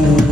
Thank